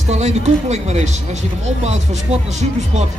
het alleen de koppeling maar is. Als je hem ombouwt van sport naar supersport.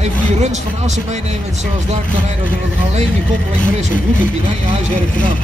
Even die runs van Assen meenemen zoals Dark Tornado, dat het alleen die koppeling maar is. Hoe goed heb je dan je huiswerk gedaan?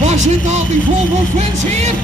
Waar zit al die Volvo fans hier?